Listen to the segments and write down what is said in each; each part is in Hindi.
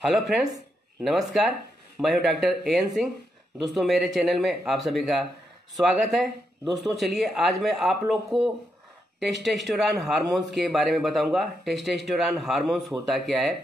हेलो फ्रेंड्स, नमस्कार। मैं हूँ डॉक्टर ए एन सिंह। दोस्तों, मेरे चैनल में आप सभी का स्वागत है। दोस्तों, चलिए आज मैं आप लोग को टेस्टेस्टोरान हार्मोन्स के बारे में बताऊँगा। टेस्टेस्टोरान हार्मोन्स होता क्या है?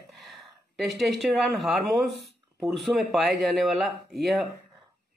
टेस्टेस्टोरान हार्मोन्स पुरुषों में पाए जाने वाला यह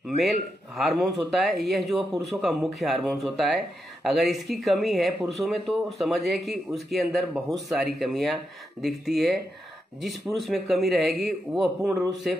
मेल हार्मोन्स होता है। यह जो पुरुषों का मुख्य हार्मोन्स होता है। अगर इसकी कमी है पुरुषों में तो समझिए कि उसके अंदर बहुत सारी कमियाँ दिखती है। जिस पुरुष में कमी रहेगी, वो पूर्ण रूप से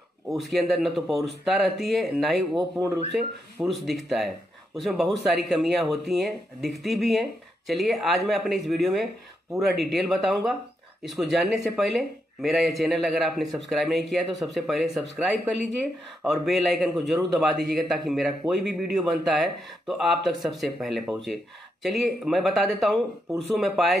उसके अंदर न तो पौरुषता रहती है, ना ही वो पूर्ण रूप से पुरुष दिखता है। उसमें बहुत सारी कमियाँ होती हैं, दिखती भी हैं। चलिए, आज मैं अपने इस वीडियो में पूरा डिटेल बताऊँगा। इसको जानने से पहले, मेरा यह चैनल अगर आपने सब्सक्राइब नहीं किया तो सबसे पहले सब्सक्राइब कर लीजिए और बेल आइकन को ज़रूर दबा दीजिएगा ताकि मेरा कोई भी वीडियो बनता है तो आप तक सबसे पहले पहुँचे। चलिए, मैं बता देता हूँ, पुरुषों में पाए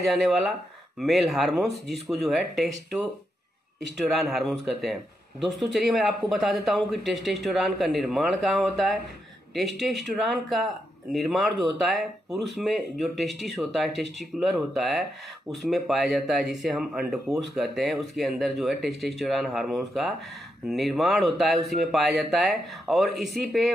जाने वाला मेल हार्मोन्स, जिसको जो है टेस्टोस्टेरोन हार्मोन्स कहते हैं। दोस्तों, चलिए मैं आपको बता देता हूँ कि टेस्टेस्टोरान का निर्माण कहाँ होता है। टेस्टेस्टोरान का निर्माण जो होता है, पुरुष में जो टेस्टिस होता है, टेस्टिकुलर होता है, उसमें पाया जाता है, जिसे हम अंडकोश कहते हैं। उसके अंदर जो है टेस्टेस्टोरान हार्मोन्स का निर्माण होता है, उसी में पाया जाता है। और इसी पे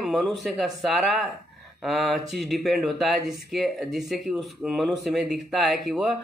मनुष्य का सारा चीज़ डिपेंड होता है जिसके, जिससे कि उस मनुष्य में दिखता है कि वह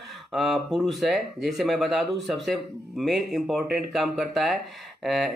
पुरुष है। जैसे मैं बता दूँ, सबसे मेन इम्पोर्टेंट काम करता है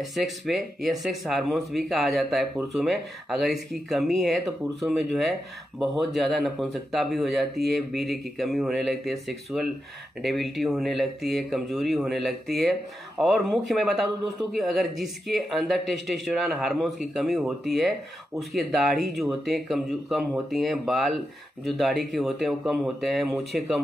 सेक्स पे, या सेक्स हार्मोन्स भी कहा जाता है पुरुषों में। अगर इसकी कमी है तो पुरुषों में जो है, बहुत ज़्यादा नपुंसकता भी हो जाती है वीर्य की कमी होने लगती है सेक्सुअल डेबिलिटी होने लगती है, कमज़ोरी होने लगती है। और मुख्य मैं बता दूँ दोस्तों कि अगर जिसके अंदर टेस्टेस्टोरान हार्मोन्स की कमी होती है, उसके दाढ़ी जो होते हैं कम कम होती हैं, बाल जो दाढ़ी के होते हैं वो कम होते हैं, मूछें कम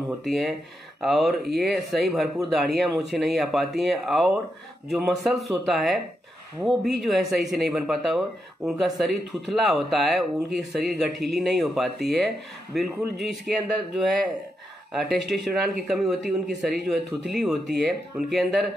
होती हैं और ये सही भरपूर दाढ़ियाँ मूछें नहीं आ पाती हैं और जो मसल्स होता है वो भी जो है सही से नहीं बन पाता हो उनका शरीर थुथला होता है, उनकी शरीर गठीली नहीं हो पाती है। बिल्कुल जो इसके अंदर जो है टेस्टोस्टेरोन की कमी होती है, उनकी शरीर जो है थुथली होती है, उनके अंदर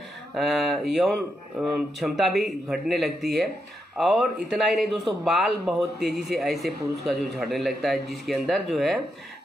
यौन क्षमता भी घटने लगती है। और इतना ही नहीं दोस्तों, बाल बहुत तेज़ी से ऐसे पुरुष का जो झड़ने लगता है, जिसके अंदर जो है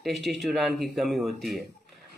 टेस्टोस्टेरोन की कमी होती है।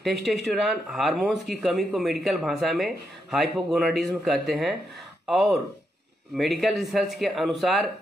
टेस्टेस्टोरान हार्मोन्स की कमी को मेडिकल भाषा में हाइपोगोनाडिज्म कहते हैं और मेडिकल रिसर्च के अनुसार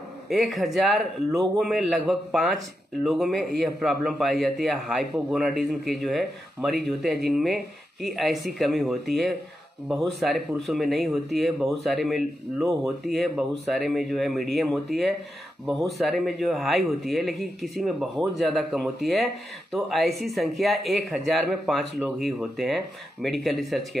एक हज़ार लोगों में, लगभग पाँच लोगों में यह प्रॉब्लम पाई जाती है। हाइपोगोनाडिज्म के जो है मरीज़ होते हैं जिनमें कि ऐसी कमी होती है। बहुत सारे पुरुषों में नहीं होती है, बहुत सारे में लो होती है, बहुत सारे में जो है मीडियम होती है, बहुत सारे में जो है हाई होती है, लेकिन किसी में बहुत ज़्यादा कम होती है। तो ऐसी संख्या एक हज़ार में पाँच लोग ही होते हैं मेडिकल रिसर्च के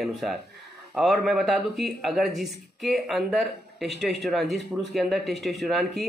अनुसार। और मैं बता दूँ कि अगर जिसके अंदर टेस्टोस्टेरोन जिस पुरुष के अंदर टेस्टोस्टेरोन की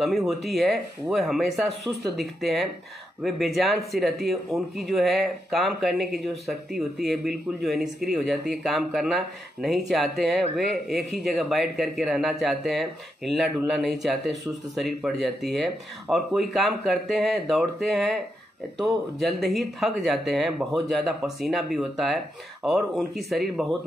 कमी होती है, वो हमेशा सुस्त दिखते हैं। वे बेजान सी रहती है। उनकी जो है, काम करने की जो शक्ति होती है, बिल्कुल जो है निष्क्रिय हो जाती है। काम करना नहीं चाहते हैं। वे एक ही जगह बैठ करके रहना चाहते हैं। हिलना डुलना नहीं चाहते। सुस्त शरीर पड़ जाती है। और कोई काम करते हैं, दौड़ते हैं तो जल्द ही थक जाते हैं, बहुत ज़्यादा पसीना भी होता है और उनकी शरीर बहुत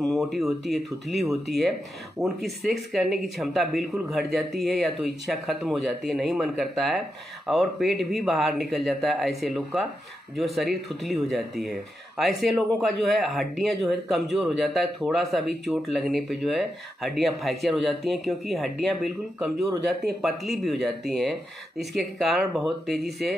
मोटी होती है, थुथली होती है। उनकी सेक्स करने की क्षमता बिल्कुल घट जाती है या तो इच्छा खत्म हो जाती है, नहीं मन करता है और पेट भी बाहर निकल जाता है ऐसे लोग का, जो शरीर थुथली हो जाती है। ऐसे लोगों का जो है, हड्डियाँ जो है कमज़ोर हो जाता है थोड़ा सा भी चोट लगने पर जो है, हड्डियाँ फ्रैक्चर हो जाती हैं क्योंकि हड्डियाँ बिल्कुल कमज़ोर हो जाती हैं, पतली भी हो जाती हैं। इसके कारण बहुत तेज़ी से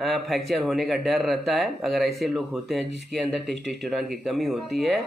फ्रैक्चर होने का डर रहता है। अगर ऐसे लोग होते हैं जिसके अंदर टेस्टोस्टेरोन की कमी होती है,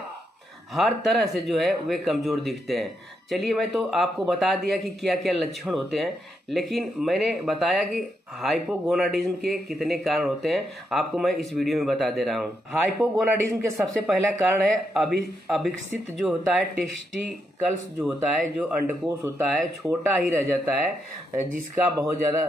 हर तरह से जो है वे कमज़ोर दिखते हैं। चलिए मैं तो आपको बता दिया कि क्या क्या लक्षण होते हैं, लेकिन मैंने बताया कि हाइपोगोनाडिज्म के कितने कारण होते हैं। आपको मैं इस वीडियो में बता दे रहा हूँ। हाइपोगोनाडिज्म के सबसे पहला कारण है अभि, अभिक्षित जो होता है टेस्टिकल्स जो होता है, जो अंडकोश होता है, छोटा ही रह जाता है, जिसका बहुत ज़्यादा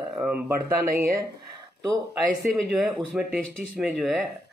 बढ़ता नहीं है। तो ऐसे में जो है, उसमें टेस्टिस में जो है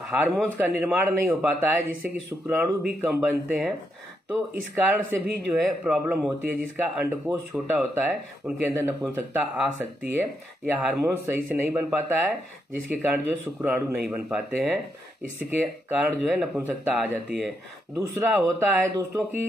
हार्मोन्स का निर्माण नहीं हो पाता है, जिससे कि शुक्राणु भी कम बनते हैं। तो इस कारण से भी जो है प्रॉब्लम होती है, जिसका अंडकोश छोटा होता है, उनके अंदर नपुंसकता आ सकती है, या हार्मोन सही से नहीं बन पाता है, जिसके कारण जो है, शुक्राणु नहीं बन पाते हैं। इसके कारण जो है, नपुंसकता आ जाती है। दूसरा होता है दोस्तों की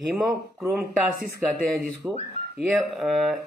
हीमोक्रोमटासिस कहते हैं जिसको। ये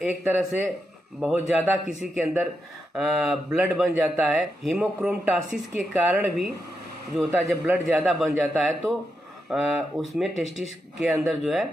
एक तरह से बहुत ज़्यादा किसी के अंदर ब्लड बन जाता है। हीमोक्रोमटासिस के कारण भी जो होता है, जब ब्लड ज़्यादा बन जाता है तो उसमें टेस्टिस के अंदर जो है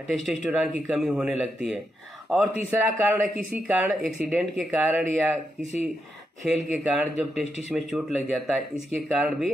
टेस्टोस्टेरोन की कमी होने लगती है। और तीसरा कारण है, किसी कारण एक्सीडेंट के कारण या किसी खेल के कारण जब टेस्टिस में चोट लग जाता है, इसके कारण भी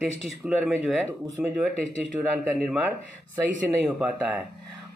टेस्टिस्कुलर में जो है तो उसमें जो है टेस्टोस्टेरोन का निर्माण सही से नहीं हो पाता है।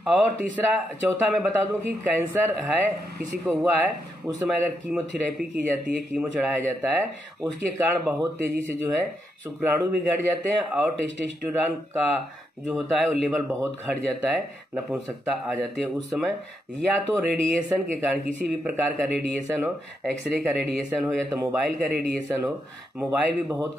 और तीसरा, चौथा मैं बता दूँ कि कैंसर है, किसी को हुआ है, उस समय अगर कीमोथेरेपी की जाती है, कीमो चढ़ाया जाता है, उसके कारण बहुत तेज़ी से जो है शुक्राणु भी घट जाते हैं और टेस्टेस्टोरान का जो होता है वो लेवल बहुत घट जाता है, नपुंसकता आ जाती है उस समय। या तो रेडिएशन के कारण, किसी भी प्रकार का रेडिएशन हो, एक्सरे का रेडिएशन हो या तो मोबाइल का रेडिएशन हो, मोबाइल भी बहुत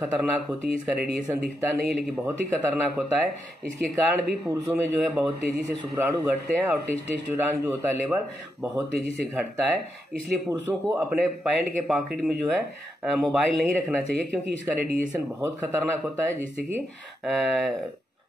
खतरनाक होती है, इसका रेडिएशन दिखता नहीं है, लेकिन बहुत ही खतरनाक होता है। इसके कारण भी पुरुषों में जो है बहुत तेज़ी से शुक्राणु घटते हैं और टेस्टेस्टोरान जो होता है लेवल बहुत तेज़ी से घटता है। इसलिए पुरुषों को अपने पैंट के पॉकेट में जो है मोबाइल नहीं रखना चाहिए, क्योंकि इसका रेडिएशन बहुत खतरनाक होता है, जिससे कि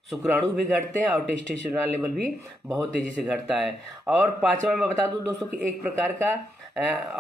शुक्राणु भी घटते हैं और टेस्टोस्टेरोन लेवल भी बहुत तेज़ी से घटता है। और पांचवा मैं बता दूँ दोस्तों कि एक प्रकार का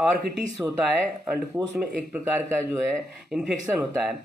ऑर्किटिस होता है, अंडकोश में एक प्रकार का जो है, इन्फेक्शन होता है,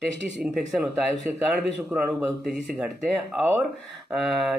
टेस्टिस इन्फेक्शन होता है, उसके कारण भी शुक्राणु बहुत तेज़ी से घटते हैं और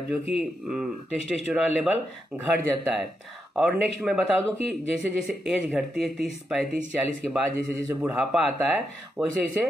जो कि टेस्टोस्टेरोन लेवल घट जाता है। और नेक्स्ट मैं बता दूँ कि जैसे जैसे एज घटती है, तीस, पैंतीस, चालीस के बाद जैसे जैसे बुढ़ापा आता है, वैसे वैसे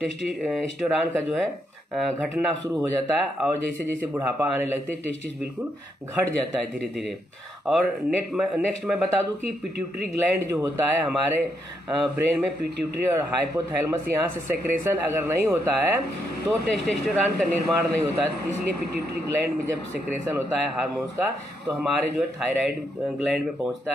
टेस्टोस्टेरोन का जो है घटना शुरू हो जाता है और जैसे जैसे बुढ़ापा आने लगते हैं टेस्टिस बिल्कुल घट जाता है धीरे धीरे। और नेट में नेक्स्ट मैं बता दूँ कि पिट्यूटरी ग्लैंड जो होता है हमारे ब्रेन में पिट्यूटरी और हाइपोथैलमस यहाँ से सेक्रेशन अगर नहीं होता है तो टेस्टेस्टोरान का निर्माण नहीं होता है। इसलिए पिट्यूटरी ग्लैंड में जब सेक्रेशन होता है हार्मोन्स का तो हमारे जो है थायराइड ग्लैंड में पहुँचता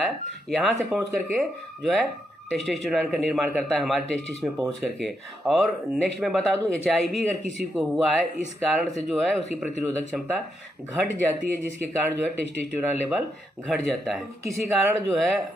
है। यहाँ से पहुँच करके जो है टेस्टोस्टेरोन का निर्माण करता है हमारे टेस्टिस में पहुँच करके। और नेक्स्ट मैं बता दूँ एच अगर किसी को हुआ है, इस कारण से जो है उसकी प्रतिरोधक क्षमता घट जाती है, जिसके कारण जो है टेस्टोस्टेरोन लेवल घट जाता है। किसी कारण जो है,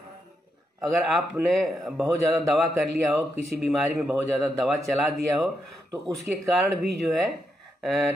अगर आपने बहुत ज़्यादा दवा कर लिया हो, किसी बीमारी में बहुत ज़्यादा दवा चला दिया हो तो उसके कारण भी जो है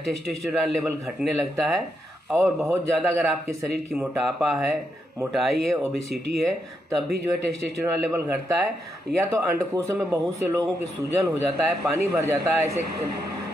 टेस्टोस्टेरोन लेवल घटने लगता है। और बहुत ज़्यादा अगर आपके शरीर की मोटापा है, मोटाई है ओबिसिटी है, तब भी जो है टेस्टेस्टेरोन लेवल घटता है, या तो अंडकोशों में बहुत से लोगों की सूजन हो जाता है, पानी भर जाता है, ऐसे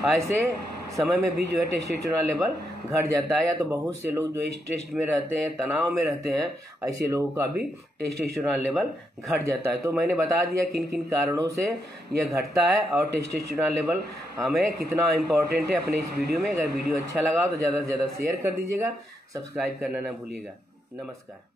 ऐसे समय में भी जो है टेस्टोस्टेरोन लेवल घट जाता है या तो बहुत से लोग जो स्ट्रेस में रहते हैं, तनाव में रहते हैं, ऐसे लोगों का भी टेस्टोस्टेरोन लेवल घट जाता है। तो मैंने बता दिया किन किन कारणों से यह घटता है और टेस्टोस्टेरोन लेवल हमें कितना इंपॉर्टेंट है अपने इस वीडियो में। अगर वीडियो अच्छा लगा तो ज़्यादा से ज़्यादा शेयर कर दीजिएगा। सब्सक्राइब करना ना भूलिएगा। नमस्कार।